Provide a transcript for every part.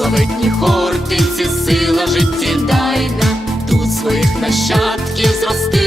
славетні хортиці, сила житті дайна, тут своїх нащадків зростили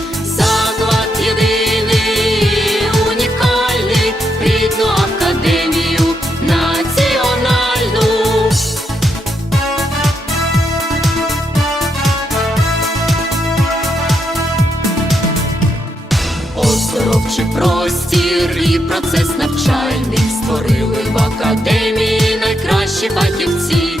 простір процес навчальний створили в академії найкращі фахівці,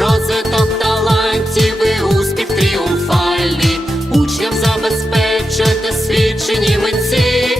розвиток талантів і успіх тріумфальний, учням забезпечити свідчені митці.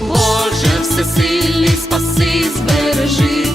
Боже, всесильний, спаси, збережи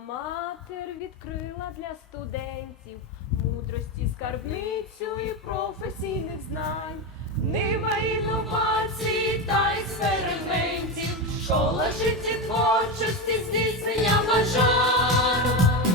альма-матер відкрила для студентів мудрості скарбницю і професійних знань, нива інновацій та експериментів, школа життєтворчості, здійснення бажань.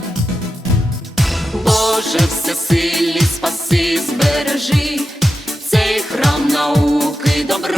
Боже, всесильний, спаси, збережи. Цей храм науки, добра